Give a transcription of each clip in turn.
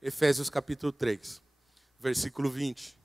Efésios capítulo 3, versículo 20,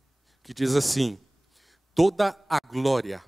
que diz assim: Toda a glória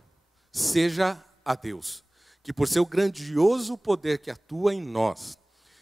seja a Deus, que por seu grandioso poder que atua em nós,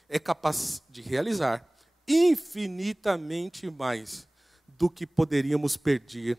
é capaz de realizar infinitamente mais do que poderíamos pedir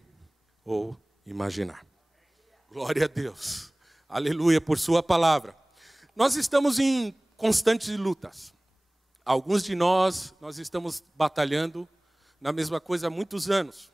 ou imaginar. Glória a Deus. Aleluia por sua palavra. Nós estamos em constantes lutas. Alguns de nós, nós estamos batalhando na mesma coisa há muitos anos.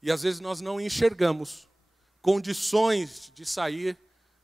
E às vezes nós não enxergamos condições de sair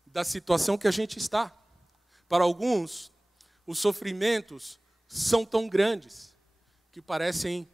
da situação que a gente está. Para alguns, os sofrimentos são tão grandes que parecem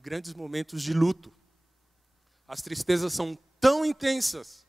grandes momentos de luto. As tristezas são tão intensas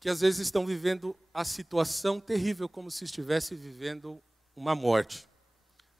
que às vezes estão vivendo a situação terrível como se estivesse vivendo uma morte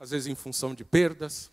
às vezes em função de perdas,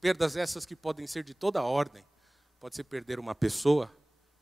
perdas essas que podem ser de toda ordem. Pode ser perder uma pessoa,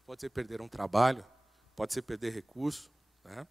pode ser perder um trabalho, pode ser perder recurso. Né?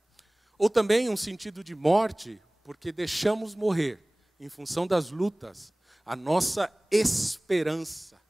Ou também um sentido de morte, porque deixamos morrer, em função das lutas, a nossa esperança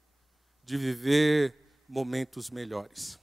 de viver momentos melhores.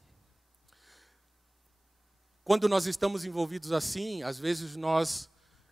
Quando nós estamos envolvidos assim, às vezes nós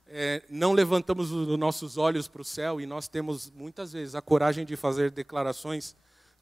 é, não levantamos os nossos olhos para o céu e nós temos muitas vezes a coragem de fazer declarações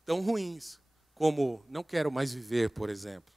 tão ruins como não quero mais viver, por exemplo.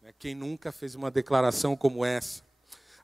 Né, quem nunca fez uma declaração como essa?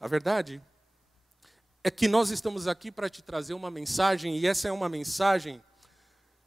A verdade é que nós estamos aqui para te trazer uma mensagem e essa é uma mensagem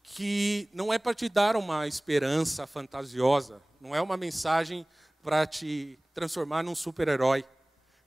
que não é para te dar uma esperança fantasiosa, não é uma mensagem para te transformar num super-herói,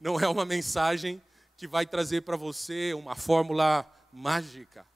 não é uma mensagem que vai trazer para você uma fórmula mágica,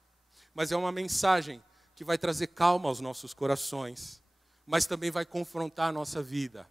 mas é uma mensagem que vai trazer calma aos nossos corações, mas também vai confrontar a nossa vida,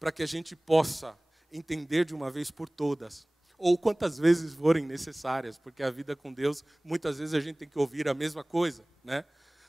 para que a gente possa entender de uma vez por todas, ou quantas vezes forem necessárias, porque a vida com Deus, muitas vezes a gente tem que ouvir a mesma coisa, né?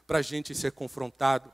Para a gente ser confrontado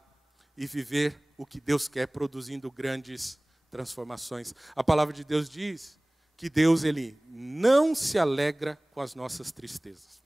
e viver o que Deus quer, produzindo grandes transformações. A palavra de Deus diz que Deus ele não se alegra com as nossas tristezas.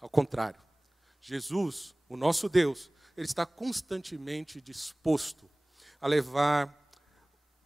Ao contrário, Jesus, o nosso Deus, ele está constantemente disposto a levar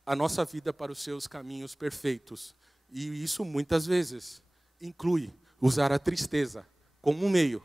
a nossa vida para os seus caminhos perfeitos. E isso muitas vezes inclui usar a tristeza como um meio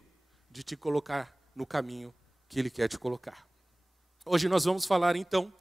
de te colocar no caminho que ele quer te colocar. Hoje nós vamos falar então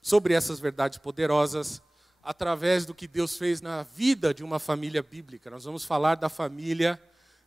sobre essas verdades poderosas através do que Deus fez na vida de uma família bíblica. Nós vamos falar da família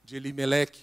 de Elimelec.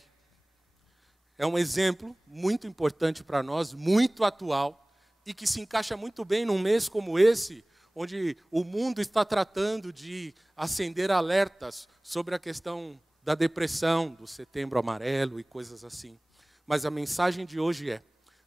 É um exemplo muito importante para nós, muito atual e que se encaixa muito bem num mês como esse, onde o mundo está tratando de acender alertas sobre a questão da depressão, do setembro amarelo e coisas assim. Mas a mensagem de hoje é: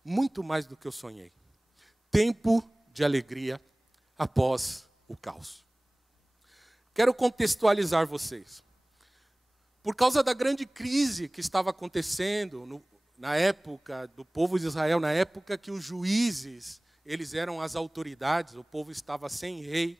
muito mais do que eu sonhei. Tempo de alegria após o caos. Quero contextualizar vocês. Por causa da grande crise que estava acontecendo no, na época do povo de Israel, na época que os juízes, eles eram as autoridades, o povo estava sem rei,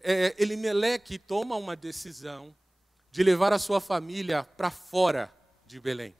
é, Elimeleque toma uma decisão de levar a sua família para fora de Belém.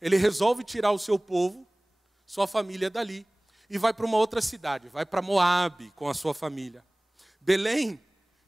Ele resolve tirar o seu povo, sua família dali, e vai para uma outra cidade, vai para Moabe com a sua família. Belém,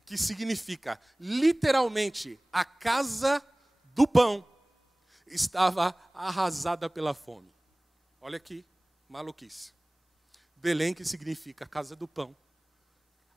que significa literalmente a casa do pão, estava arrasada pela fome. Olha aqui, maluquice. Belém, que significa a casa do pão,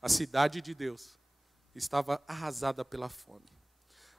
a cidade de Deus, estava arrasada pela fome.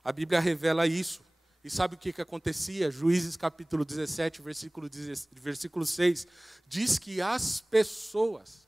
A Bíblia revela isso. E sabe o que, que acontecia? Juízes capítulo 17, versículo, 16, versículo 6, diz que as pessoas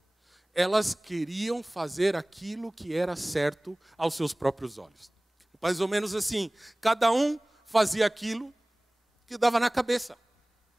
elas queriam fazer aquilo que era certo aos seus próprios olhos. Mais ou menos assim, cada um fazia aquilo que dava na cabeça.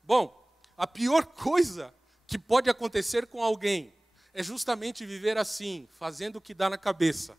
Bom, a pior coisa que pode acontecer com alguém é justamente viver assim, fazendo o que dá na cabeça,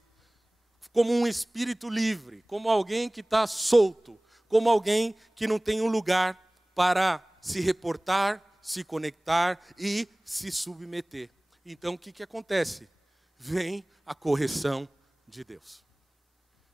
como um espírito livre, como alguém que está solto, como alguém que não tem um lugar para se reportar, se conectar e se submeter. Então o que, que acontece? Vem a correção de Deus.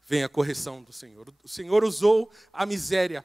Vem a correção do Senhor. O Senhor usou a miséria,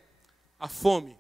a fome,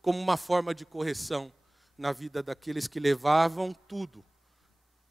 como uma forma de correção na vida daqueles que levavam tudo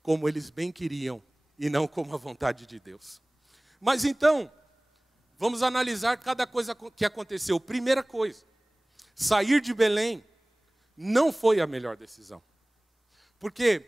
como eles bem queriam e não como a vontade de Deus. Mas então, vamos analisar cada coisa que aconteceu. Primeira coisa, sair de Belém não foi a melhor decisão. Porque,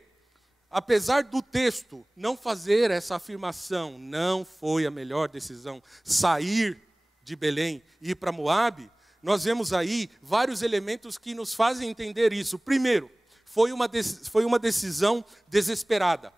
apesar do texto não fazer essa afirmação, não foi a melhor decisão sair de Belém e ir para Moabe, nós vemos aí vários elementos que nos fazem entender isso. Primeiro, foi uma, foi uma decisão desesperada.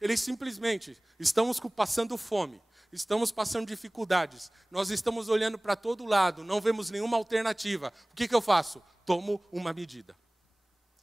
Eles simplesmente estamos passando fome, estamos passando dificuldades, nós estamos olhando para todo lado, não vemos nenhuma alternativa. O que, que eu faço? Tomo uma medida.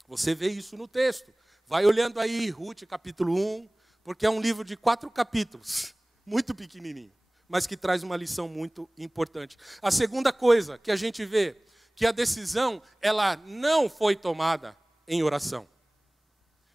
Você vê isso no texto. Vai olhando aí, Ruth, capítulo 1, porque é um livro de quatro capítulos, muito pequenininho mas que traz uma lição muito importante. A segunda coisa que a gente vê, que a decisão, ela não foi tomada em oração.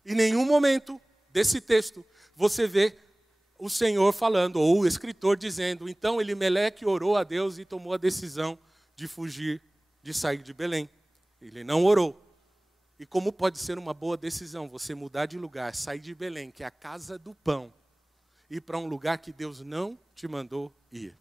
Em nenhum momento desse texto você vê o Senhor falando, ou o escritor dizendo, então Elimeleque orou a Deus e tomou a decisão de fugir, de sair de Belém. Ele não orou. E como pode ser uma boa decisão você mudar de lugar, sair de Belém, que é a casa do pão, ir para um lugar que Deus não te mandou ir.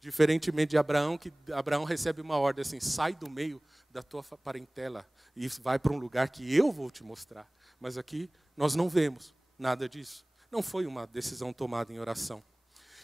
Diferentemente de Abraão, que Abraão recebe uma ordem assim: sai do meio da tua parentela e vai para um lugar que eu vou te mostrar. Mas aqui nós não vemos nada disso. Não foi uma decisão tomada em oração.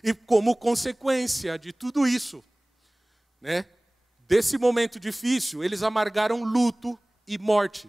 E como consequência de tudo isso, né, desse momento difícil, eles amargaram luto e morte,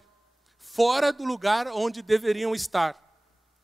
fora do lugar onde deveriam estar.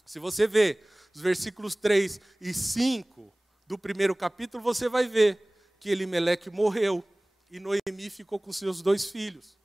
Se você vê os versículos 3 e 5 do primeiro capítulo, você vai ver que Elimeleque morreu e Noemi ficou com seus dois filhos.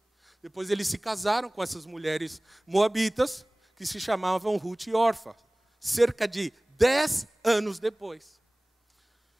Depois eles se casaram com essas mulheres moabitas, que se chamavam Ruth e Orfa, cerca de dez anos depois.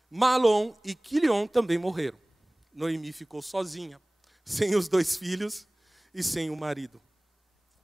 Malom e Quilion também morreram. Noemi ficou sozinha, sem os dois filhos e sem o marido.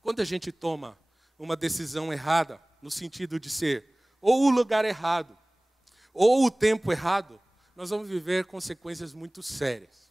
Quando a gente toma uma decisão errada, no sentido de ser ou o lugar errado, ou o tempo errado, nós vamos viver consequências muito sérias.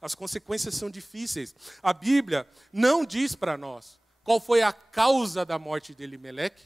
As consequências são difíceis. A Bíblia não diz para nós qual foi a causa da morte de Elimeleque,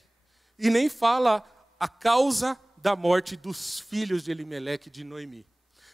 e nem fala a causa da morte dos filhos de Elimeleque e de Noemi.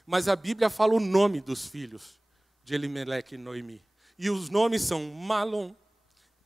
Mas a Bíblia fala o nome dos filhos de Elimeleque e Noemi. E os nomes são Malom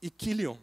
e Quilion.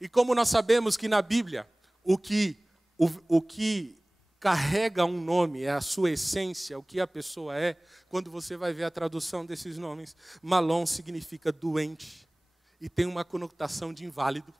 E como nós sabemos que na Bíblia o que, o, o que carrega um nome, é a sua essência, o que a pessoa é, quando você vai ver a tradução desses nomes, Malon significa doente e tem uma conotação de inválido.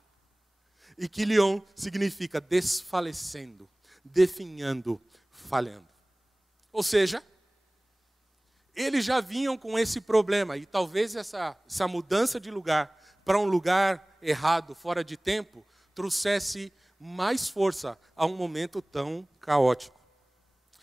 E Quilion significa desfalecendo, definhando, falhando. Ou seja, eles já vinham com esse problema e talvez essa, essa mudança de lugar para um lugar errado, fora de tempo, trouxesse mais força a um momento tão caótico.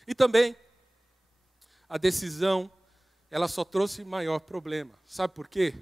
E também, a decisão, ela só trouxe maior problema. Sabe por quê?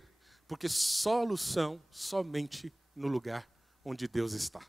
Porque solução somente no lugar onde Deus está.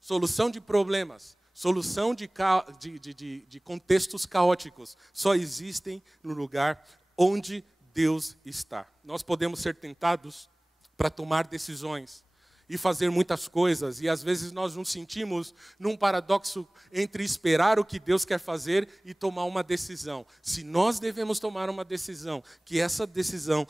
Solução de problemas, solução de, de, de, de contextos caóticos, só existem no lugar onde Deus está. Nós podemos ser tentados para tomar decisões e fazer muitas coisas, e às vezes nós nos sentimos num paradoxo entre esperar o que Deus quer fazer e tomar uma decisão. Se nós devemos tomar uma decisão, que essa decisão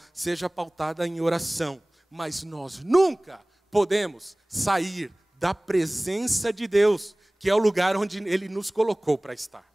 seja pautada em oração, mas nós nunca podemos sair da presença de Deus, que é o lugar onde Ele nos colocou para estar.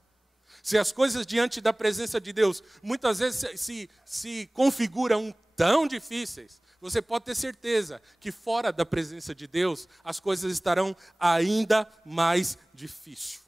Se as coisas diante da presença de Deus muitas vezes se, se configuram tão difíceis, você pode ter certeza que fora da presença de Deus, as coisas estarão ainda mais difíceis.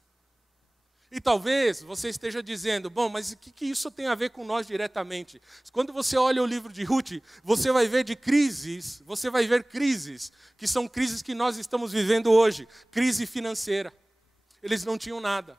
E talvez você esteja dizendo, bom, mas o que, que isso tem a ver com nós diretamente? Quando você olha o livro de Ruth, você vai ver de crises, você vai ver crises, que são crises que nós estamos vivendo hoje. Crise financeira. Eles não tinham nada.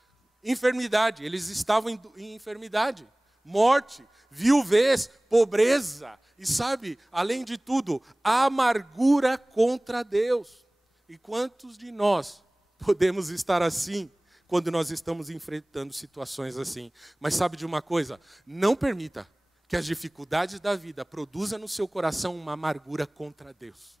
Enfermidade, eles estavam em, em enfermidade. Morte, viuvez, pobreza. E sabe, além de tudo, amargura contra Deus. E quantos de nós podemos estar assim? quando nós estamos enfrentando situações assim. Mas sabe de uma coisa? Não permita que as dificuldades da vida produzam no seu coração uma amargura contra Deus.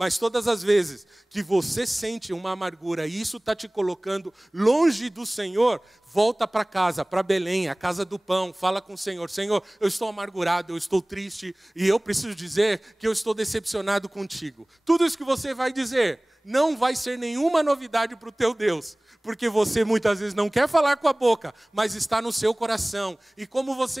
Mas todas as vezes que você sente uma amargura e isso está te colocando longe do Senhor, volta para casa, para Belém, a casa do pão, fala com o Senhor: Senhor, eu estou amargurado, eu estou triste e eu preciso dizer que eu estou decepcionado contigo. Tudo isso que você vai dizer não vai ser nenhuma novidade para o teu Deus, porque você muitas vezes não quer falar com a boca, mas está no seu coração. E como você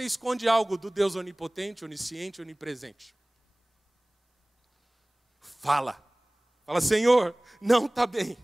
esconde algo do Deus onipotente, onisciente, onipresente? Fala. Fala, Senhor, não está bem.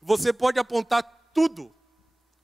Você pode apontar tudo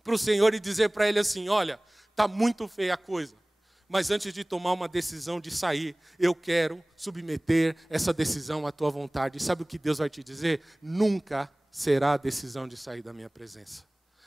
para o Senhor e dizer para Ele assim: olha, está muito feia a coisa. Mas antes de tomar uma decisão de sair, eu quero submeter essa decisão à tua vontade. E sabe o que Deus vai te dizer? Nunca será a decisão de sair da minha presença.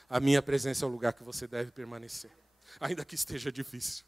A minha presença é o lugar que você deve permanecer, ainda que esteja difícil,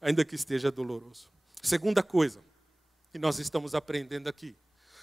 ainda que esteja doloroso. Segunda coisa que nós estamos aprendendo aqui: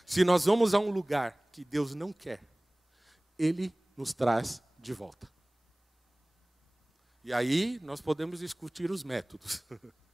se nós vamos a um lugar que Deus não quer, Ele nos traz de volta. E aí nós podemos discutir os métodos,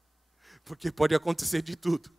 porque pode acontecer de tudo.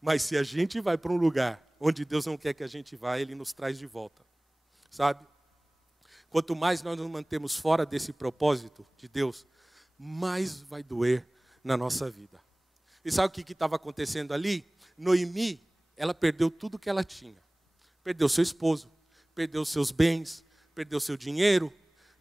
Mas se a gente vai para um lugar onde Deus não quer que a gente vá, Ele nos traz de volta sabe? Quanto mais nós nos mantemos fora desse propósito de Deus, mais vai doer na nossa vida. E sabe o que estava acontecendo ali? Noemi, ela perdeu tudo que ela tinha. Perdeu seu esposo, perdeu seus bens, perdeu seu dinheiro,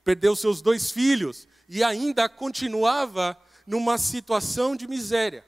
perdeu seus dois filhos e ainda continuava numa situação de miséria.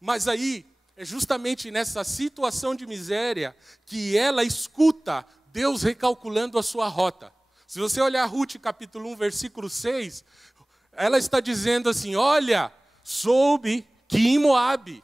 Mas aí, é justamente nessa situação de miséria que ela escuta Deus recalculando a sua rota. Se você olhar Ruth capítulo 1, versículo 6, ela está dizendo assim: Olha, soube que em Moabe,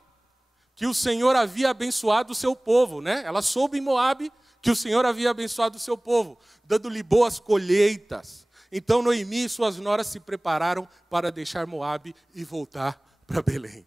que o Senhor havia abençoado o seu povo, né? Ela soube em Moabe que o Senhor havia abençoado o seu povo, dando-lhe boas colheitas. Então Noemi e suas noras se prepararam para deixar Moabe e voltar para Belém.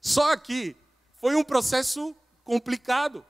Só que foi um processo complicado.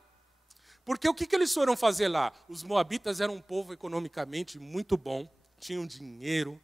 Porque o que, que eles foram fazer lá? Os moabitas eram um povo economicamente muito bom, tinham dinheiro,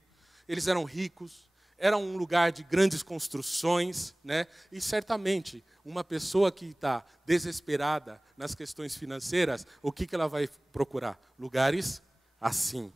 eles eram ricos, era um lugar de grandes construções, né? E certamente uma pessoa que está desesperada nas questões financeiras, o que, que ela vai procurar? Lugares assim,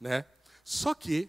né? Só que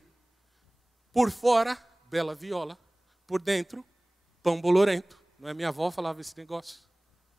por fora bela viola, por dentro pão bolorento. Não é minha avó falava esse negócio,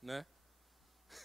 né?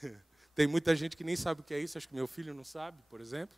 Tem muita gente que nem sabe o que é isso, acho que meu filho não sabe, por exemplo.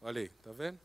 Olha aí, tá vendo?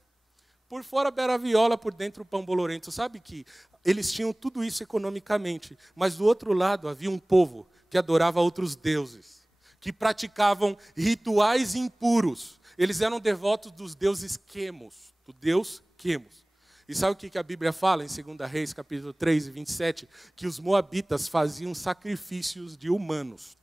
Por fora bera viola, por dentro o pão bolorento. Sabe que eles tinham tudo isso economicamente, mas do outro lado havia um povo que adorava outros deuses, que praticavam rituais impuros. Eles eram devotos dos deuses Quemos, do deus Quemos. E sabe o que a Bíblia fala em 2 Reis, capítulo 3 e 27? Que os moabitas faziam sacrifícios de humanos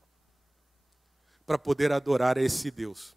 para poder adorar esse Deus.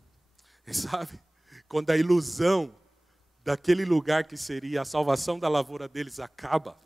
E sabe, quando a ilusão daquele lugar que seria a salvação da lavoura deles acaba,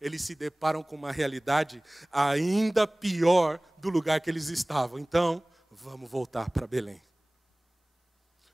eles se deparam com uma realidade ainda pior do lugar que eles estavam. Então, vamos voltar para Belém.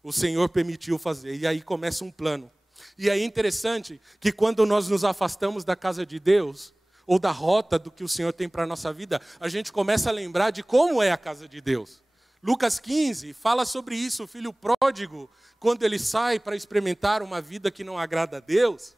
O Senhor permitiu fazer, e aí começa um plano. E é interessante que quando nós nos afastamos da casa de Deus, ou da rota do que o Senhor tem para a nossa vida, a gente começa a lembrar de como é a casa de Deus. Lucas 15 fala sobre isso, o filho pródigo, quando ele sai para experimentar uma vida que não agrada a Deus,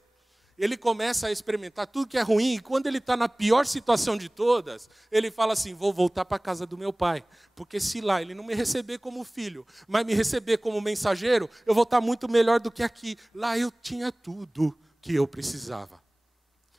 ele começa a experimentar tudo que é ruim, e quando ele está na pior situação de todas, ele fala assim: Vou voltar para a casa do meu pai, porque se lá ele não me receber como filho, mas me receber como mensageiro, eu vou estar tá muito melhor do que aqui. Lá eu tinha tudo que eu precisava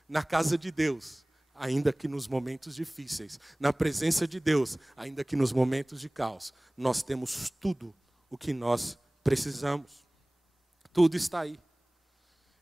na casa de Deus, ainda que nos momentos difíceis, na presença de Deus, ainda que nos momentos de caos, nós temos tudo o que nós precisamos. Tudo está aí.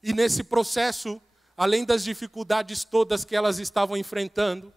E nesse processo, além das dificuldades todas que elas estavam enfrentando,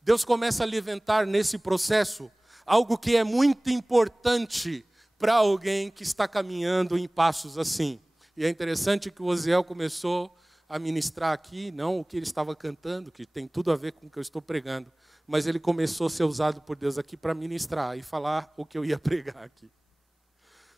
Deus começa a levantar nesse processo algo que é muito importante para alguém que está caminhando em passos assim. E é interessante que o Osiel começou a ministrar aqui, não o que ele estava cantando, que tem tudo a ver com o que eu estou pregando, mas ele começou a ser usado por Deus aqui para ministrar e falar o que eu ia pregar aqui.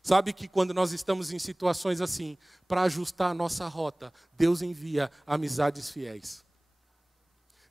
Sabe que quando nós estamos em situações assim, para ajustar a nossa rota, Deus envia amizades fiéis.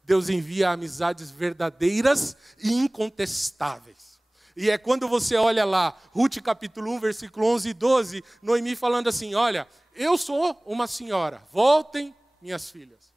Deus envia amizades verdadeiras e incontestáveis. E é quando você olha lá, Ruth capítulo 1, versículo 11 e 12, Noemi falando assim: Olha, eu sou uma senhora, voltem, minhas filhas.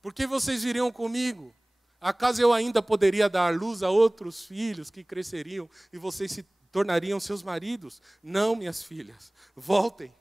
Porque vocês viriam comigo? Acaso eu ainda poderia dar luz a outros filhos que cresceriam e vocês se tornariam seus maridos? Não, minhas filhas, voltem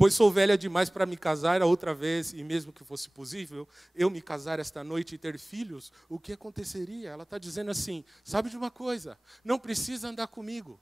pois sou velha demais para me casar outra vez, e mesmo que fosse possível, eu me casar esta noite e ter filhos, o que aconteceria? Ela está dizendo assim: sabe de uma coisa, não precisa andar comigo,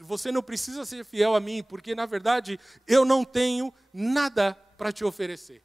você não precisa ser fiel a mim, porque na verdade eu não tenho nada para te oferecer.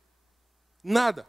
Nada.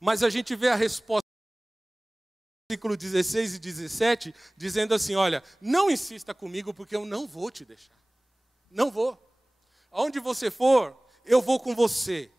Mas a gente vê a resposta versículo 16 e 17, dizendo assim: Olha, não insista comigo, porque eu não vou te deixar. Não vou. Aonde você for, eu vou com você.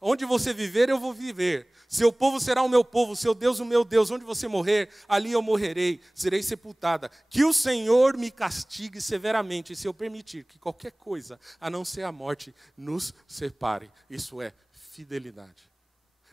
Onde você viver, eu vou viver. Seu povo será o meu povo, seu Deus o meu Deus. Onde você morrer, ali eu morrerei, serei sepultada. Que o Senhor me castigue severamente, se eu permitir que qualquer coisa, a não ser a morte, nos separe. Isso é fidelidade.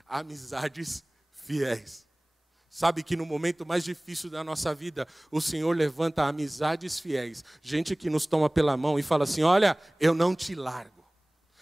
Amizades fiéis. Sabe que no momento mais difícil da nossa vida, o Senhor levanta amizades fiéis, gente que nos toma pela mão e fala assim: Olha, eu não te largo,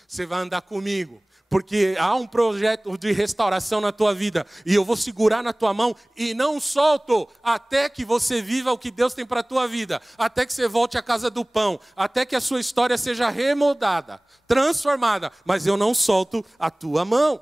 você vai andar comigo, porque há um projeto de restauração na tua vida e eu vou segurar na tua mão e não solto até que você viva o que Deus tem para a tua vida, até que você volte à casa do pão, até que a sua história seja remoldada, transformada, mas eu não solto a tua mão.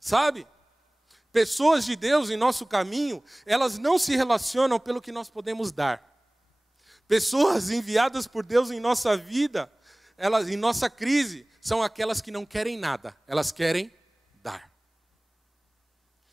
Sabe? Pessoas de Deus em nosso caminho, elas não se relacionam pelo que nós podemos dar. Pessoas enviadas por Deus em nossa vida, elas em nossa crise, são aquelas que não querem nada, elas querem dar.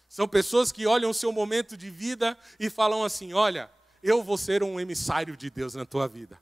São pessoas que olham o seu momento de vida e falam assim: Olha, eu vou ser um emissário de Deus na tua vida.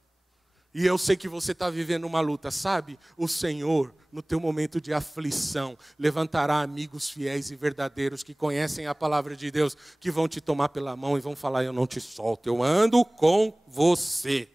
E eu sei que você está vivendo uma luta, sabe? O Senhor, no teu momento de aflição, levantará amigos fiéis e verdadeiros que conhecem a palavra de Deus, que vão te tomar pela mão e vão falar: Eu não te solto, eu ando com você.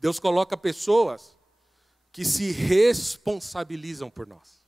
Deus coloca pessoas que se responsabilizam por nós.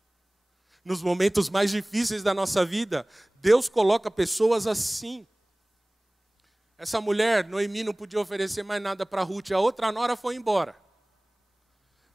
Nos momentos mais difíceis da nossa vida, Deus coloca pessoas assim essa mulher, Noemi, não podia oferecer mais nada para Ruth. A outra nora foi embora.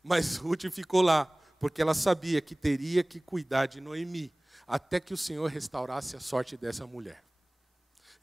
Mas Ruth ficou lá, porque ela sabia que teria que cuidar de Noemi, até que o Senhor restaurasse a sorte dessa mulher.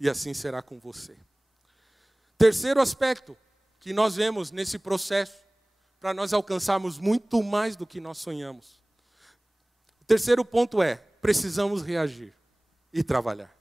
E assim será com você. Terceiro aspecto que nós vemos nesse processo, para nós alcançarmos muito mais do que nós sonhamos. O terceiro ponto é: precisamos reagir e trabalhar.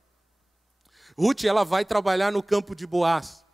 Ruth, ela vai trabalhar no campo de Boaz.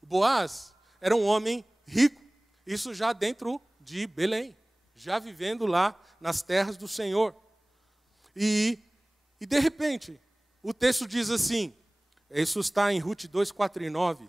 Boaz era um homem rico, isso já dentro de Belém, já vivendo lá nas terras do Senhor. E, e de repente, o texto diz assim, isso está em Ruth 2, 4 e 9.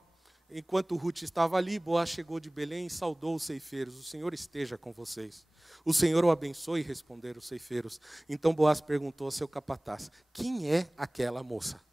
Enquanto Ruth estava ali, Boaz chegou de Belém e saudou os ceifeiros. O Senhor esteja com vocês. O Senhor o abençoe, responderam os ceifeiros. Então Boaz perguntou ao seu capataz: Quem é aquela moça?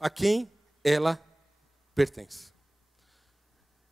a quem ela pertence.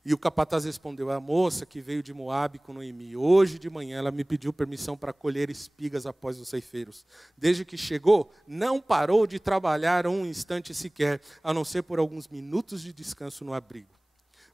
E o capataz respondeu: A moça que veio de Moabe com Noemi, hoje de manhã ela me pediu permissão para colher espigas após os ceifeiros. Desde que chegou, não parou de trabalhar um instante sequer, a não ser por alguns minutos de descanso no abrigo.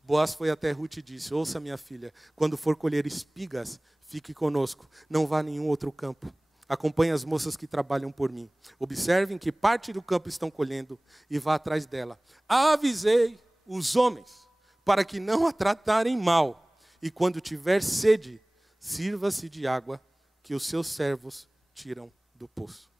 Boaz foi até Ruth e disse: Ouça, minha filha, quando for colher espigas, fique conosco, não vá a nenhum outro campo. Acompanhe as moças que trabalham por mim. Observem que parte do campo estão colhendo e vá atrás dela. Avisei os homens para que não a tratarem mal. E quando tiver sede, sirva-se de água que os seus servos tiram do poço.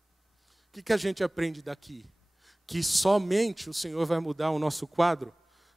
O que, que a gente aprende daqui? Que somente o Senhor vai mudar o nosso quadro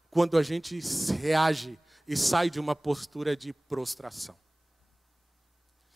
quando a gente reage e sai de uma postura de prostração.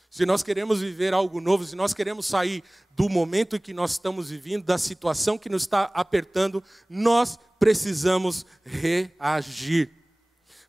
se nós queremos viver algo novo, se nós queremos sair do momento que nós estamos vivendo, da situação que nos está apertando, nós precisamos reagir.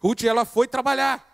Ruth, ela foi trabalhar,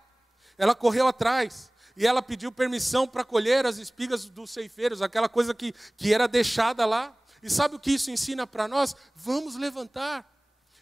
ela correu atrás, e ela pediu permissão para colher as espigas dos ceifeiros, aquela coisa que, que era deixada lá. E sabe o que isso ensina para nós? Vamos levantar,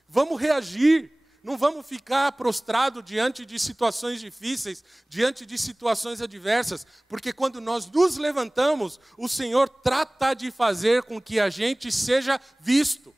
vamos reagir, não vamos ficar prostrado diante de situações difíceis, diante de situações adversas, porque quando nós nos levantamos, o Senhor trata de fazer com que a gente seja visto.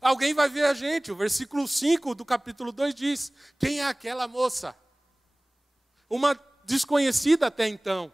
Alguém vai ver a gente, o versículo 5 do capítulo 2 diz: Quem é aquela moça? Uma desconhecida até então,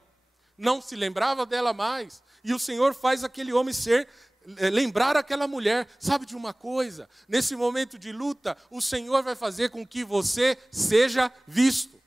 não se lembrava dela mais, e o Senhor faz aquele homem ser é, lembrar aquela mulher, sabe de uma coisa? Nesse momento de luta, o Senhor vai fazer com que você seja visto.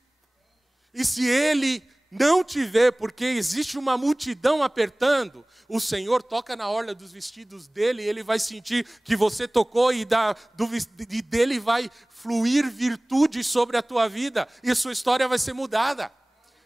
E se ele não te vê, porque existe uma multidão apertando, o Senhor toca na orla dos vestidos dele, ele vai sentir que você tocou e da, do, e dele vai fluir virtude sobre a tua vida, e a sua história vai ser mudada.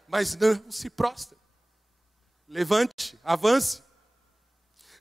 Mas não se prostre. Levante, avance.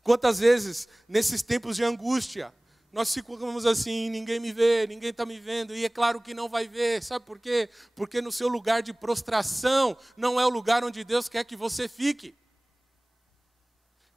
Quantas vezes, nesses tempos de angústia, nós ficamos assim, ninguém me vê, ninguém está me vendo, e é claro que não vai ver, sabe por quê? Porque no seu lugar de prostração não é o lugar onde Deus quer que você fique.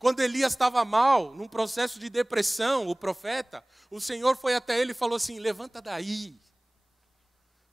Quando Elias estava mal, num processo de depressão, o profeta, o Senhor foi até ele e falou assim: levanta daí.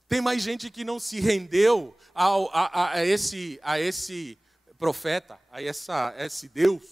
Tem mais gente que não se rendeu ao, a, a, esse, a esse profeta, a, essa, a esse Deus.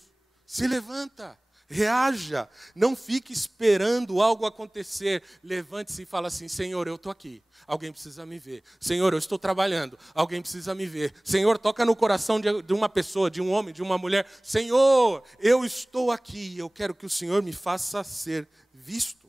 Se levanta, reaja, não fique esperando algo acontecer. Levante-se e fala assim: Senhor, eu estou aqui, alguém precisa me ver. Senhor, eu estou trabalhando, alguém precisa me ver. Senhor, toca no coração de, uma pessoa, de um homem, de uma mulher. Senhor, eu estou aqui, eu quero que o Senhor me faça ser visto.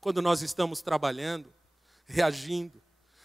Quando nós estamos trabalhando, reagindo,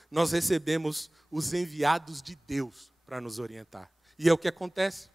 nós recebemos os enviados de Deus para nos orientar. E é o que acontece.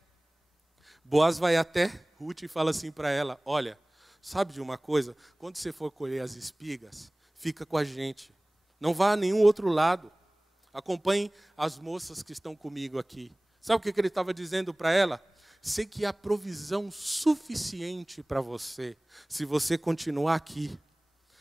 Boaz vai até Ruth e fala assim para ela: Olha, sabe de uma coisa? Quando você for colher as espigas, fica com a gente. Não vá a nenhum outro lado. Acompanhe as moças que estão comigo aqui. Sabe o que ele estava dizendo para ela? Sei que há provisão suficiente para você, se você continuar aqui.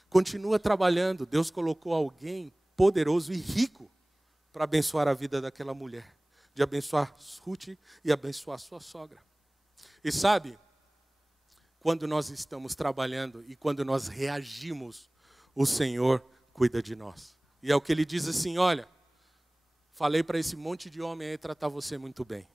Continua trabalhando. Deus colocou alguém poderoso e rico para abençoar a vida daquela mulher, de abençoar Ruth e abençoar sua sogra. E sabe, quando nós estamos trabalhando e quando nós reagimos, o Senhor cuida de nós. E é o que ele diz assim: olha, falei para esse monte de homem aí tratar você muito bem.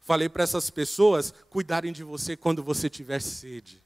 Falei para essas pessoas cuidarem de você quando você tiver sede.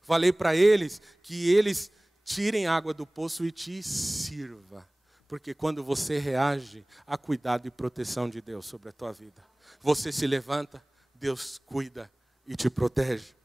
Falei para eles que eles tirem água do poço e te sirva. Porque quando você reage, há cuidado e proteção de Deus sobre a tua vida. Você se levanta, Deus cuida e te protege.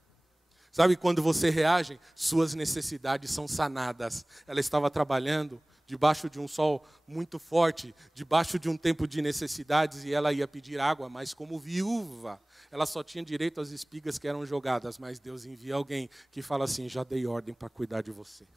Sabe quando você reage, suas necessidades são sanadas. Ela estava trabalhando debaixo de um sol muito forte, debaixo de um tempo de necessidades, e ela ia pedir água, mas como viúva, ela só tinha direito às espigas que eram jogadas, mas Deus envia alguém que fala assim: já dei ordem para cuidar de você.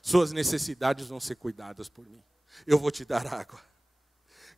Suas necessidades vão ser cuidadas por mim. Eu vou te dar água.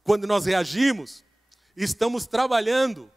Quando nós reagimos, estamos trabalhando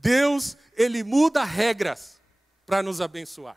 Deus, ele muda regras para nos abençoar.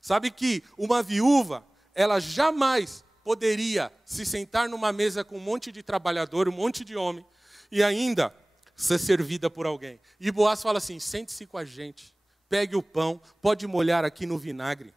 Sabe que uma viúva, ela jamais poderia se sentar numa mesa com um monte de trabalhador, um monte de homem, e ainda ser servida por alguém. E Boaz fala assim: sente-se com a gente, pegue o pão, pode molhar aqui no vinagre.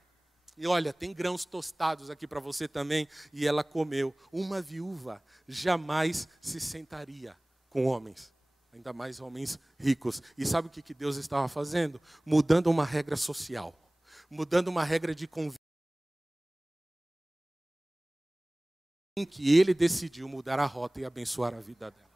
E olha, tem grãos tostados aqui para você também. E ela comeu. Uma viúva jamais se sentaria com homens ainda mais homens ricos. E sabe o que Deus estava fazendo? Mudando uma regra social, mudando uma regra de convívio. Em que ele decidiu mudar a rota e abençoar a vida dela.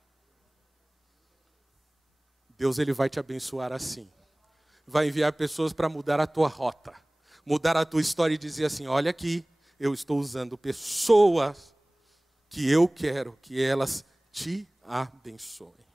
Deus ele vai te abençoar assim. Vai enviar pessoas para mudar a tua rota, mudar a tua história e dizer assim: olha aqui, eu estou usando pessoas que eu quero que elas te abençoem.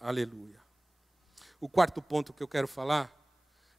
Aleluia. O quarto ponto que eu quero falar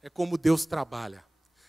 é como Deus trabalha.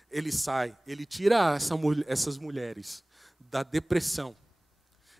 Ele sai, ele tira essa, essas mulheres da depressão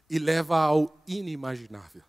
e leva ao inimaginável.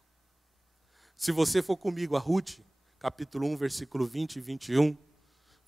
Se você for comigo a Ruth, capítulo 1, versículo 20 e 21,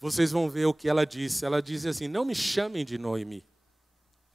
vocês vão ver o que ela disse. Ela diz assim: Não me chamem de Noemi,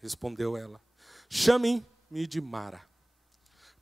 respondeu ela. Chamem-me de Mara,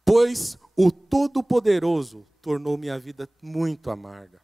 pois o Todo-Poderoso tornou minha vida muito amarga.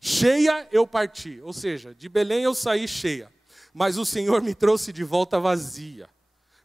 Cheia eu parti, ou seja, de Belém eu saí cheia, mas o Senhor me trouxe de volta vazia.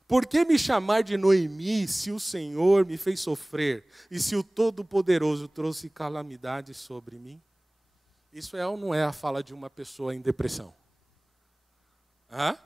Por que me chamar de Noemi se o Senhor me fez sofrer e se o Todo-Poderoso trouxe calamidade sobre mim? Isso é ou não é a fala de uma pessoa em depressão? Hã?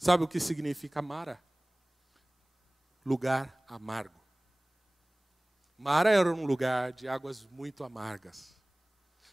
Sabe o que significa Mara? Lugar amargo. Mara era um lugar de águas muito amargas.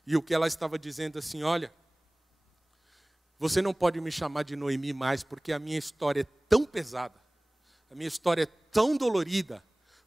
E o que ela estava dizendo assim: olha, você não pode me chamar de Noemi mais, porque a minha história é tão pesada, a minha história é tão dolorida,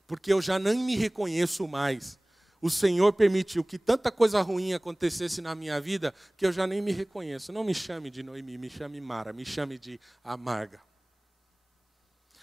porque eu já nem me reconheço mais. O Senhor permitiu que tanta coisa ruim acontecesse na minha vida que eu já nem me reconheço. Não me chame de Noemi, me chame Mara, me chame de amarga.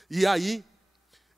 E aí,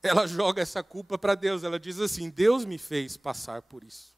ela joga essa culpa para Deus. Ela diz assim: Deus me fez passar por isso.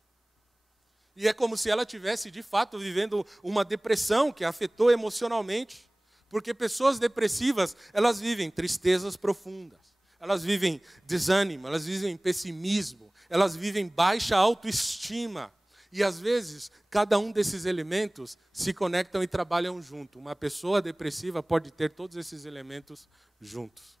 E é como se ela tivesse de fato vivendo uma depressão que a afetou emocionalmente, porque pessoas depressivas, elas vivem tristezas profundas, elas vivem desânimo, elas vivem pessimismo, elas vivem baixa autoestima. E às vezes, cada um desses elementos se conectam e trabalham junto. Uma pessoa depressiva pode ter todos esses elementos juntos.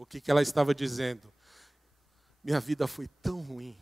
O que, que ela estava dizendo? Minha vida foi tão ruim,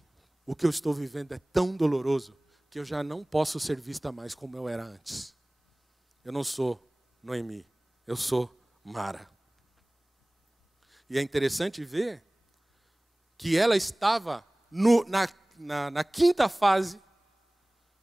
o que eu estou vivendo é tão doloroso, que eu já não posso ser vista mais como eu era antes. Eu não sou Noemi, eu sou Mara. E é interessante ver que ela estava no, na, na, na, quinta fase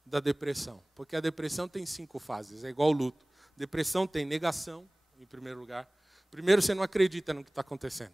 da depressão. Porque a depressão tem cinco fases, é igual o luto. Depressão tem negação, em primeiro lugar. Primeiro, você não acredita no que está acontecendo.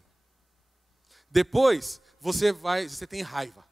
Depois, você vai, você tem raiva.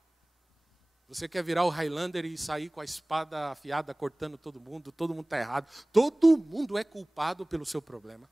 Você quer virar o Highlander e sair com a espada afiada cortando todo mundo, todo mundo está errado. Todo mundo é culpado pelo seu problema.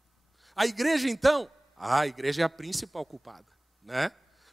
A igreja, então, ah, a igreja é a principal culpada, né?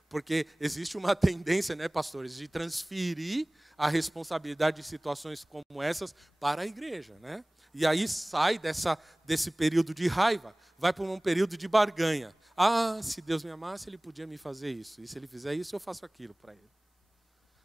Porque existe uma tendência, né, pastores, de transferir a responsabilidade de situações como essas para a igreja, né? E aí sai dessa, desse período de raiva, vai para um período de barganha. Ah, se Deus me amasse, Ele podia me fazer isso. E se Ele fizer isso, eu faço aquilo para Ele.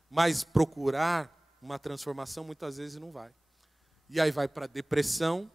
Mas procurar uma transformação muitas vezes não vai. E aí vai para depressão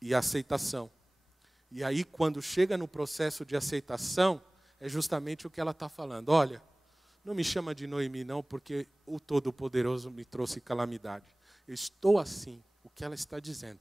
e aceitação. E aí, quando chega no processo de aceitação, é justamente o que ela está falando. Olha, não me chama de Noemi, não, porque o Todo-Poderoso me trouxe calamidade. Eu estou assim, o que ela está dizendo.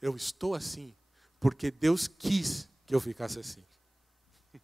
Eu estou assim, porque Deus quis que eu ficasse assim.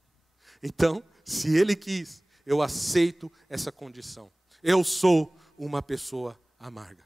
Então, se Ele quis, eu aceito essa condição. Eu sou uma pessoa amarga.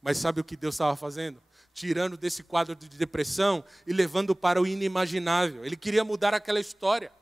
Mas sabe o que Deus estava fazendo? Tirando desse quadro de depressão e levando para o inimaginável. Ele queria mudar aquela história.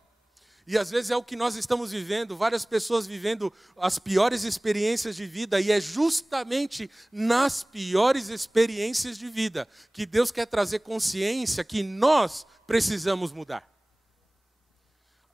E às vezes é o que nós estamos vivendo, várias pessoas vivendo as piores experiências de vida, e é justamente nas piores experiências de vida que Deus quer trazer consciência que nós precisamos mudar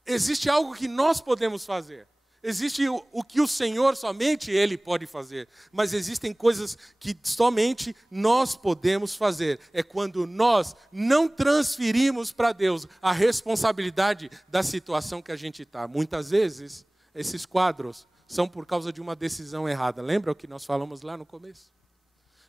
existe algo que nós podemos fazer. Existe o, o, que o Senhor somente Ele pode fazer, mas existem coisas que somente nós podemos fazer. É quando nós não transferimos para Deus a responsabilidade da situação que a gente está. Muitas vezes, esses quadros são por causa de uma decisão errada. Lembra o que nós falamos lá no começo?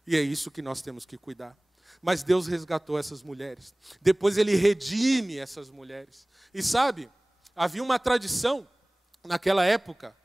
E é isso que nós temos que cuidar. Mas Deus resgatou essas mulheres. Depois Ele redime essas mulheres. E sabe, Havia uma tradição naquela época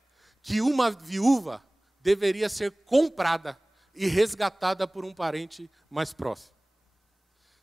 que uma viúva deveria ser comprada e resgatada por um parente mais próximo.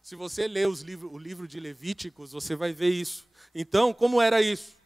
Se você ler livros, o livro de Levíticos, você vai ver isso. Então, como era isso?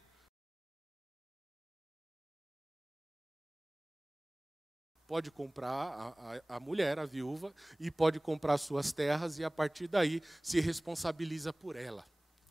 Pode comprar a, a, a mulher, a viúva, e pode comprar suas terras, e a partir daí se responsabiliza por ela.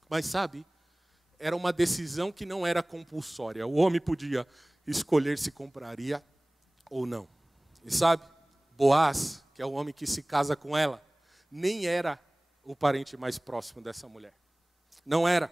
Mas sabe, era uma decisão que não era compulsória. O homem podia escolher se compraria ou não. E sabe, Boaz, que é o homem que se casa com ela, nem era o parente mais próximo dessa mulher. Não era.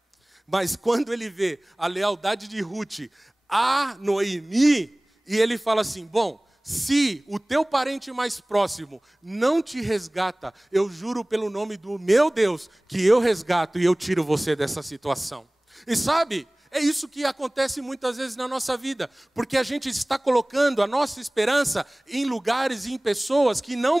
Mas quando ele vê a lealdade de Ruth a Noemi, E ele fala assim: Bom, se o teu parente mais próximo não te resgata, eu juro pelo nome do meu Deus que eu resgato e eu tiro você dessa situação. E sabe, é isso que acontece muitas vezes na nossa vida, porque a gente está colocando a nossa esperança em lugares e em pessoas que não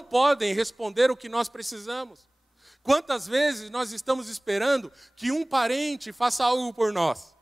podem responder o que nós precisamos. Quantas vezes nós estamos esperando que um parente faça algo por nós?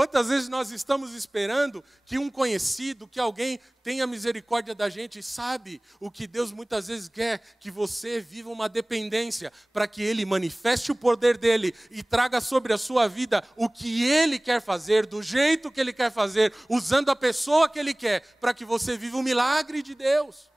Quantas vezes nós estamos esperando que um conhecido, que alguém tenha misericórdia da gente e sabe o que Deus muitas vezes quer? Que você viva uma dependência para que Ele manifeste o poder dele e traga sobre a sua vida o que Ele quer fazer, do jeito que Ele quer fazer, usando a pessoa que Ele quer, para que você viva o milagre de Deus.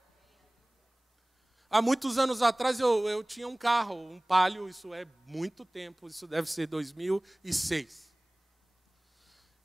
Há muitos anos atrás eu, eu tinha um carro, um Palio, isso é muito tempo, isso deve ser 2006.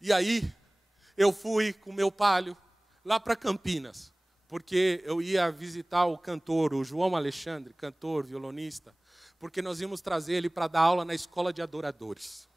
E aí, eu fui com meu palio lá para Campinas, porque eu ia visitar o cantor, o João Alexandre, cantor, violonista, porque nós íamos trazer ele para dar aula na escola de adoradores.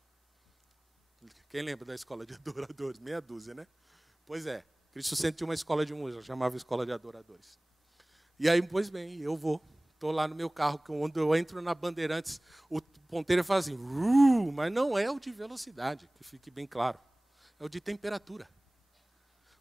Quem lembra da escola de adoradores? Meia dúzia, né? Pois é, Cristo Centro tinha uma escola de música, chamava Escola de Adoradores. E aí, pois bem, eu vou. Estou lá no meu carro, quando eu entro na Bandeirantes, o ponteiro faz assim, mas não é o de velocidade, que fique bem claro é o de temperatura.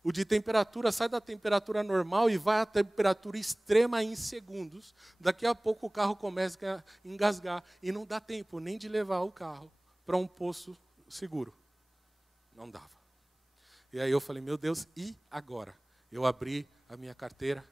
O de temperatura sai da temperatura normal e vai à temperatura extrema em segundos. Daqui a pouco o carro começa a engasgar e não dá tempo nem de levar o carro para um poço seguro. Não dava. E aí eu falei, meu Deus, e agora? Eu abri a minha carteira.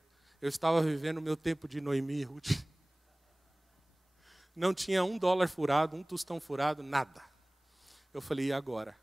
Eu estava vivendo o meu tempo de Noemi e Ruth. Não tinha um dólar furado, um tostão furado, nada. Eu falei, e agora?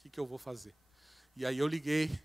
O que, que eu vou fazer? E aí eu liguei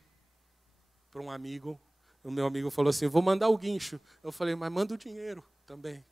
para um amigo, o meu amigo falou assim, vou mandar o guincho. Eu falei, mas manda o dinheiro também,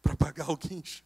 para pagar o guincho.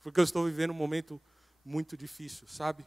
Porque eu estou vivendo um momento muito difícil, sabe?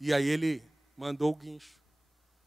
E aí ele mandou o guincho.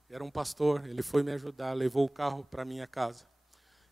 Era um pastor, ele foi me ajudar, levou o carro para minha casa.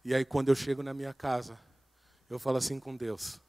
E aí quando eu chego na minha casa, eu falo assim com Deus: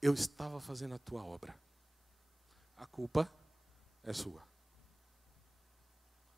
Eu estava fazendo a tua obra. A culpa é sua.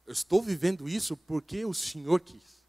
Eu estou vivendo isso porque o Senhor quis.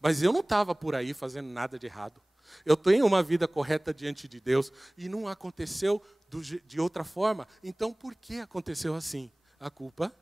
Mas eu não estava por aí fazendo nada de errado. Eu tenho uma vida correta diante de Deus e não aconteceu do, de outra forma. Então por que aconteceu assim? A culpa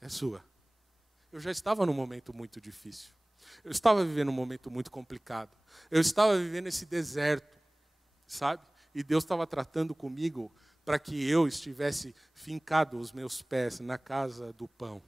é sua. Eu já estava num momento muito difícil. Eu estava vivendo um momento muito complicado. Eu estava vivendo esse deserto, sabe? E Deus estava tratando comigo para que eu estivesse fincado os meus pés na casa do pão,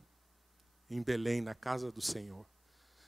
em Belém, na casa do Senhor.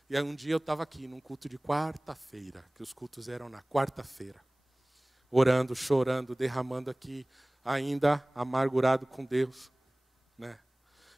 E aí um dia eu estava aqui num culto de quarta-feira, que os cultos eram na quarta-feira, orando, chorando, derramando aqui, ainda amargurado com Deus, né?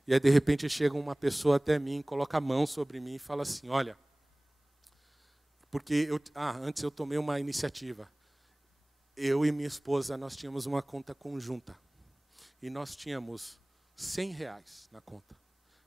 E aí de repente chega uma pessoa até mim, coloca a mão sobre mim e fala assim: "Olha, porque eu, ah, antes eu tomei uma iniciativa eu e minha esposa, nós tínhamos uma conta conjunta. E nós tínhamos 100 reais na conta.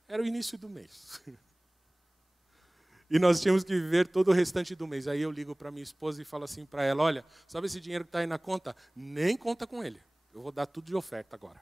Era o início do mês. e nós tínhamos que viver todo o restante do mês. Aí eu ligo para minha esposa e falo assim para ela: Olha, sabe esse dinheiro que está aí na conta? Nem conta com ele. Eu vou dar tudo de oferta agora.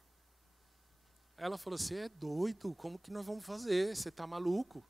Ela falou: Você é doido? Como que nós vamos fazer? Você está maluco?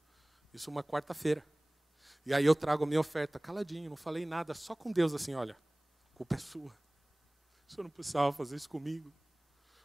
Isso uma quarta-feira. E aí eu trago a minha oferta, caladinho, não falei nada, só com Deus assim: Olha, culpa é sua. O senhor não precisava fazer isso comigo.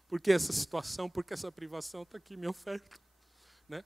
Por que essa situação, por que essa privação? Está aqui minha oferta. Né?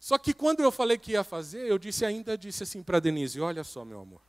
Só que quando eu falei que ia fazer, eu disse ainda disse assim para Denise: Olha só, meu amor,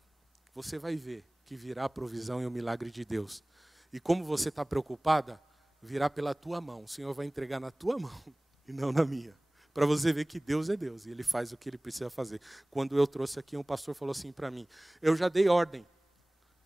você vai ver que virá a provisão e o milagre de Deus. E como você está preocupada, virá pela tua mão. O Senhor vai entregar na tua mão e não na minha. Para você ver que Deus é Deus e Ele faz o que Ele precisa fazer. Quando eu trouxe aqui, um pastor falou assim para mim: Eu já dei ordem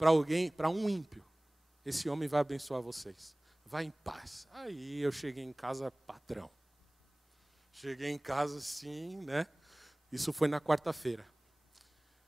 para alguém, para um ímpio, esse homem vai abençoar vocês. Vai em paz. Aí eu cheguei em casa patrão. Cheguei em casa sim, né? Isso foi na quarta-feira.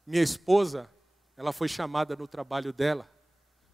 Minha esposa, ela foi chamada no trabalho dela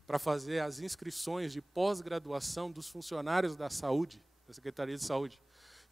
para fazer as inscrições de pós-graduação dos funcionários da saúde, da Secretaria de Saúde.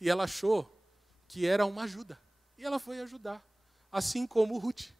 E ela achou que era uma ajuda. E ela foi ajudar. Assim como o Ruth.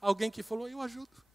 Alguém que falou, eu ajudo.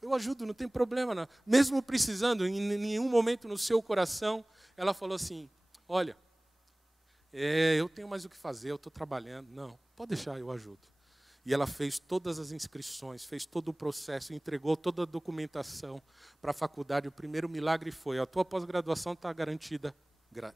Eu ajudo, não tem problema. Não. Mesmo precisando, em nenhum momento no seu coração, ela falou assim: Olha, É, eu tenho mais o que fazer, eu estou trabalhando. Não, pode deixar, eu ajudo. E ela fez todas as inscrições, fez todo o processo, entregou toda a documentação para a faculdade. O primeiro milagre foi: a tua pós-graduação está garantida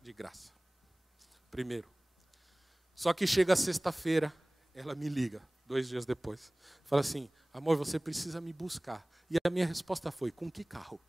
de graça. Primeiro. Só que chega sexta-feira, ela me liga, dois dias depois. Fala assim: amor, você precisa me buscar. E a minha resposta foi: com que carro?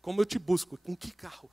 Como eu te busco? Com que carro?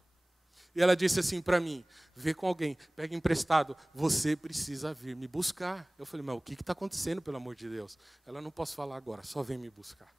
E ela disse assim para mim: vê com alguém, pega emprestado, você precisa vir me buscar. Eu falei: mas o que está acontecendo, pelo amor de Deus? Ela não posso falar agora, só vem me buscar.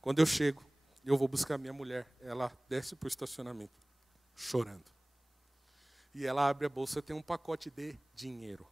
Quando eu chego, eu vou buscar minha mulher, ela desce para o estacionamento, chorando. E ela abre a bolsa, tem um pacote de dinheiro.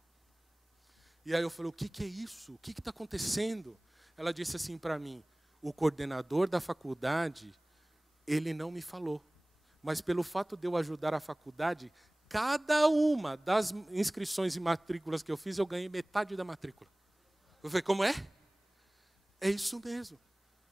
E aí eu falei: o que, que é isso? O que está acontecendo? Ela disse assim para mim: o coordenador da faculdade, ele não me falou mas pelo fato de eu ajudar a faculdade, cada uma das inscrições e matrículas que eu fiz, eu ganhei metade da matrícula. Eu falei, como é? É isso mesmo.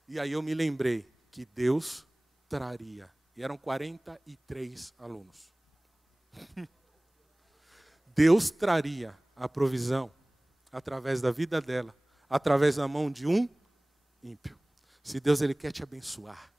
E aí eu me lembrei que Deus traria. E eram 43 alunos. Deus traria a provisão através da vida dela, através da mão de um ímpio. Se Deus ele quer te abençoar,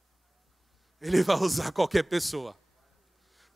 ele vai usar qualquer pessoa.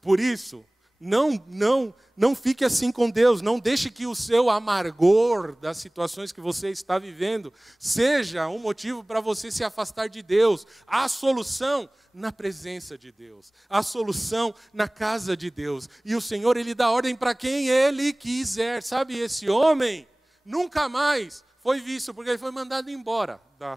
Por isso, não, não, não fique assim com Deus. Não deixe que o seu amargor das situações que você está vivendo seja um motivo para você se afastar de Deus. Há solução na presença de Deus. Há solução na casa de Deus. E o Senhor, Ele dá ordem para quem Ele quiser. Sabe, esse homem nunca mais foi visto, porque ele foi mandado embora da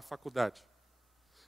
faculdade.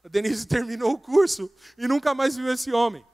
A Denise terminou o curso e nunca mais viu esse homem.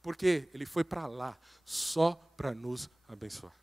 Porque ele foi para lá só para nos abençoar.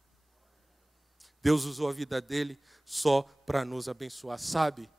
Deus usou a vida dele só para nos abençoar. Sabe,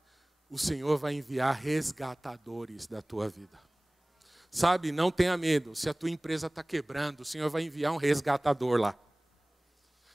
o Senhor vai enviar resgatadores da tua vida. Sabe, não tenha medo. Se a tua empresa está quebrando, o Senhor vai enviar um resgatador lá.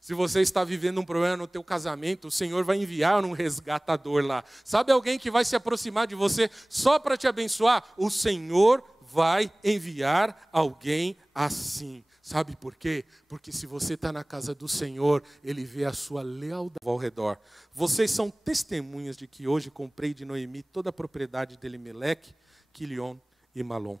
Se você está vivendo um problema no teu casamento, o Senhor vai enviar um resgatador lá. Sabe alguém que vai se aproximar de você só para te abençoar? O Senhor vai enviar alguém assim. Sabe por quê? Porque se você está na casa do Senhor, Ele vê a sua lealdade ao redor. Vocês são testemunhas de que hoje comprei de Noemi toda a propriedade de Elimelec, Quilion e Malom.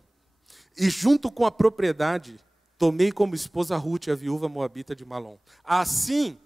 E junto com a propriedade Tomei como esposa Ruth, a viúva moabita de Malom. Assim,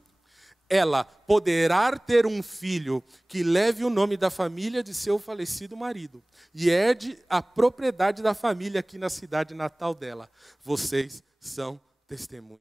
ela poderá ter um filho que leve o nome da família de seu falecido marido e herde a propriedade da família aqui na cidade natal dela. Vocês são testemunhas.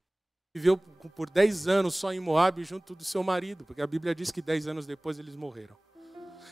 Viveu por 10 anos só em Moab junto do seu marido, porque a Bíblia diz que 10 anos depois eles morreram.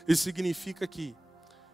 Isso significa que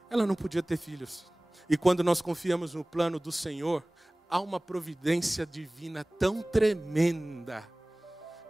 ela não podia ter filhos. E quando nós confiamos no plano do Senhor, há uma providência divina tão tremenda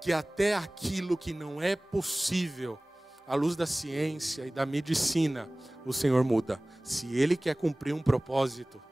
que até aquilo que não é possível, à luz da ciência e da medicina, o Senhor muda. Se Ele quer cumprir um propósito,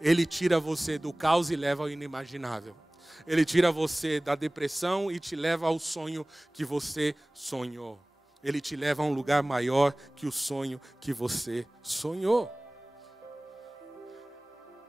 Ele tira você do caos e leva ao inimaginável. Ele tira você da depressão e te leva ao sonho que você sonhou. Ele te leva a um lugar maior que o sonho que você sonhou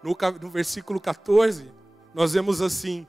no, no versículo 14, nós vemos assim: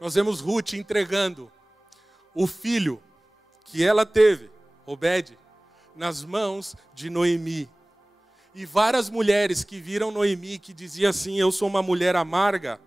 nós vemos Ruth entregando o filho que ela teve, Obed, nas mãos de Noemi. E várias mulheres que viram Noemi, que dizia assim: Eu sou uma mulher amarga.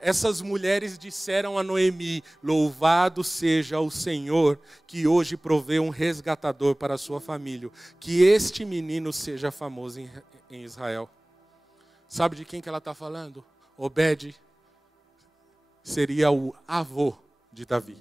Essas mulheres disseram a Noemi: Louvado seja o Senhor, que hoje provê um resgatador para a sua família. Que este menino seja famoso em Israel. Sabe de quem que ela está falando? Obed seria o avô de Davi.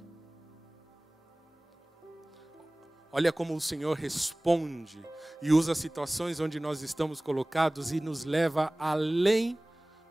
Olha como o Senhor responde e usa situações onde nós estamos colocados e nos leva além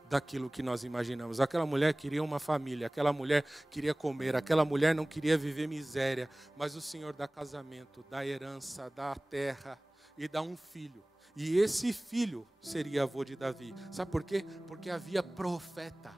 daquilo que nós imaginamos. Aquela mulher queria uma família, aquela mulher queria comer, aquela mulher não queria viver miséria, mas o Senhor dá casamento, dá herança, dá terra e dá um filho. E esse filho seria avô de Davi. Sabe por quê? Porque havia profeta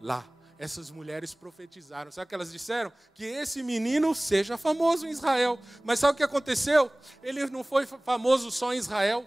lá. Essas mulheres profetizaram. Sabe o que elas disseram? Que esse menino seja famoso em Israel. Mas sabe o que aconteceu? Ele não foi famoso só em Israel.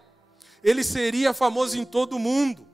Ele seria famoso em todo o mundo.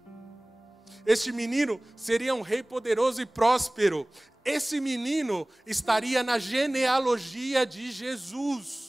Este menino seria um rei poderoso e próspero. Esse menino estaria na genealogia de Jesus.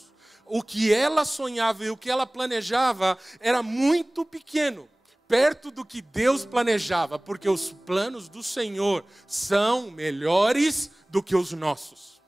O que ela sonhava e o que ela planejava era muito pequeno, perto do que Deus planejava, porque os planos do Senhor são melhores do que os nossos.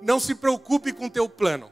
Não se preocupe com o teu plano.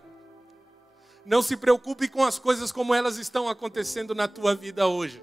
Não se preocupe com as coisas como elas estão acontecendo na tua vida hoje.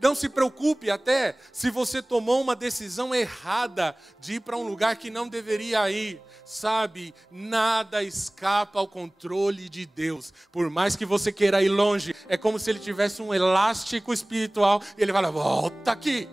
Não se preocupe até se você tomou uma decisão errada de ir para um lugar que não deveria ir. Sabe, nada escapa ao controle de Deus. Por mais que você queira ir longe, é como se ele tivesse um elástico espiritual e ele fala: volta aqui,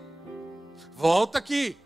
volta aqui,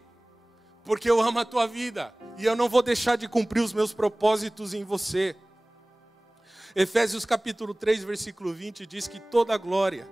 porque eu amo a tua vida e eu não vou deixar de cumprir os meus propósitos em você. Efésios capítulo 3, versículo 20 diz que toda glória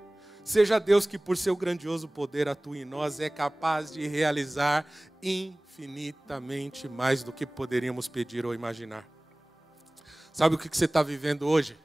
seja Deus que por seu grandioso poder atua em nós, é capaz de realizar infinitamente mais do que poderíamos pedir ou imaginar. Sabe o que você está vivendo hoje?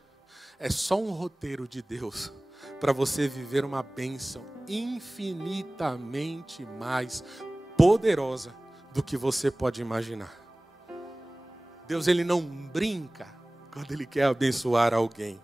É só um roteiro de Deus para você viver uma bênção infinitamente mais poderosa do que você pode imaginar. Deus ele não brinca quando Ele quer abençoar alguém.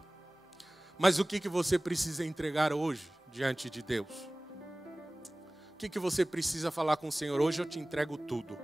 Mas o que, que você precisa entregar hoje diante de Deus? O que, que você precisa falar com o Senhor? Hoje eu te entrego tudo.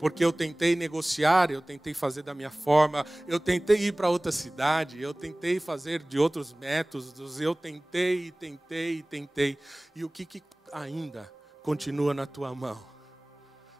Porque eu tentei negociar, eu tentei fazer da minha forma, eu tentei ir para outra cidade, eu tentei fazer de outros métodos, eu tentei, tentei, tentei. E o que, que ainda continua na tua mão?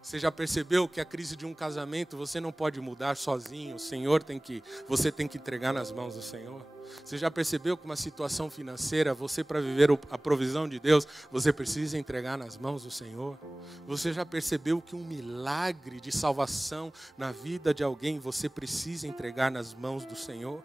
Você já percebeu que a crise de um casamento você não pode mudar sozinho? O Senhor tem que, você tem que entregar nas mãos do Senhor. Você já percebeu que uma situação financeira, você para viver a provisão de Deus, você precisa entregar nas mãos do Senhor? Você já percebeu que um milagre de salvação na vida de alguém, você precisa entregar nas mãos do Senhor?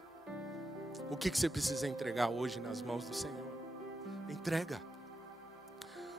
O que, que você precisa entregar hoje nas mãos do Senhor? Entrega.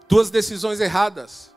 Tuas decisões erradas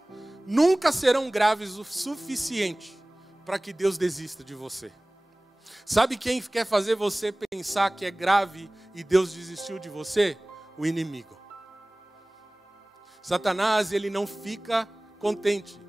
nunca serão graves o suficiente para que Deus desista de você. Sabe quem quer fazer você pensar que é grave e Deus desistiu de você? O inimigo. Satanás, ele não fica contente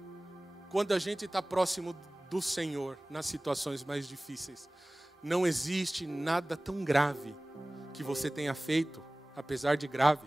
quando a gente está próximo do Senhor nas situações mais difíceis. Não existe nada tão grave que você tenha feito, apesar de grave,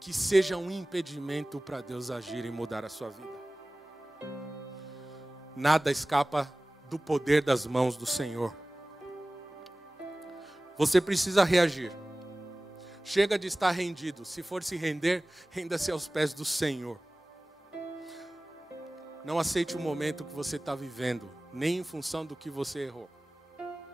que seja um impedimento para Deus agir e mudar a sua vida nada escapa do poder das mãos do Senhor. Você precisa reagir. Chega de estar rendido. Se for se render, renda-se aos pés do Senhor. Não aceite o momento que você está vivendo, nem em função do que você errou.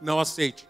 Não aceite.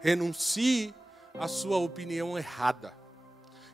Renuncie à sua opinião errada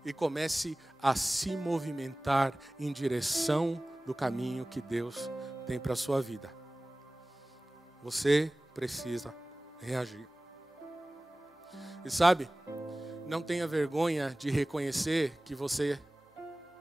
e comece a se movimentar em direção do caminho que Deus tem para a sua vida. Você precisa reagir. E sabe, não tenha vergonha de reconhecer que você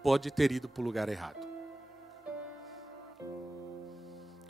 pode ter ido para o lugar errado.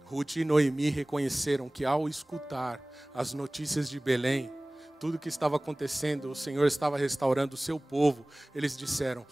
Ruth e Noemi reconheceram que ao escutar as notícias de Belém, tudo que estava acontecendo, o Senhor estava restaurando o seu povo, eles disseram: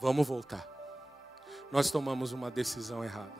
Vamos voltar. Nós tomamos uma decisão errada.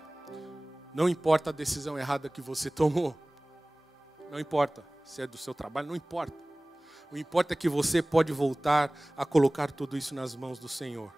Não importa a decisão errada que você tomou. Não importa se é do seu trabalho, não importa. O importa é que você pode voltar a colocar tudo isso nas mãos do Senhor.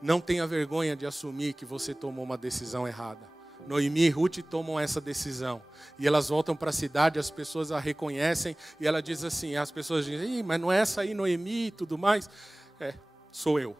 Não tenha vergonha de assumir que você tomou uma decisão errada. Noemi e Ruth tomam essa decisão. E elas voltam para a cidade, as pessoas a reconhecem, e ela diz assim: as pessoas dizem, mas não é essa aí, Noemi e tudo mais. É, sou eu.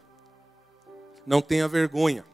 Não tenha vergonha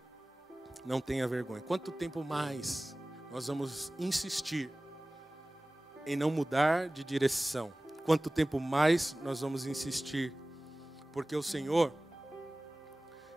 não tenha vergonha. Quanto tempo mais nós vamos insistir em não mudar de direção? Quanto tempo mais nós vamos insistir? Porque o Senhor,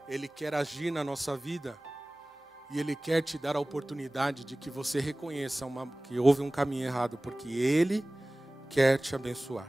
Ele quer agir na nossa vida e Ele quer te dar a oportunidade de que você reconheça uma, que houve um caminho errado, porque Ele quer te abençoar.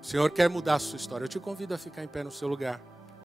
O Senhor quer mudar a sua história. Eu te convido a ficar em pé no seu lugar.